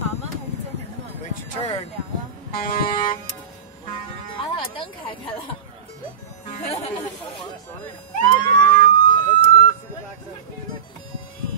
好吗？还是就很暖？Wait your turn. 凉了。啊，把灯开开了。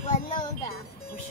我弄的。不是。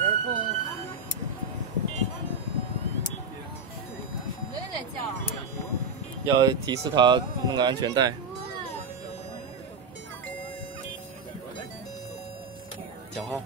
Careful. 没人在叫。要提示他那个安全带。讲话。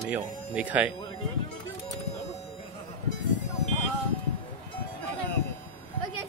没有，没开。Okay,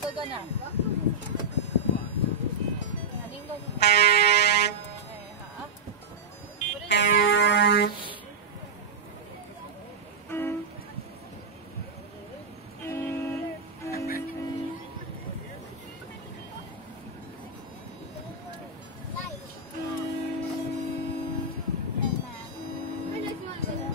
so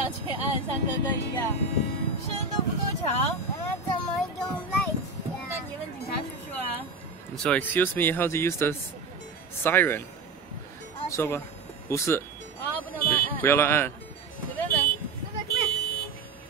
想去按，像哥哥一样，身都不够长。呃，怎么用 light 那？你问警察叔叔啊。你说 Excuse me, how to use the siren？说吧。不是，啊，不能乱按。不要乱按，随便问。哥哥，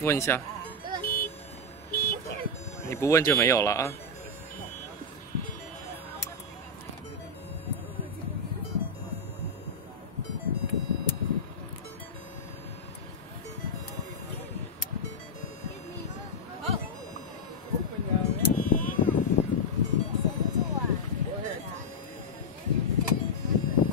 这问一下。哥哥，你不问就没有了啊。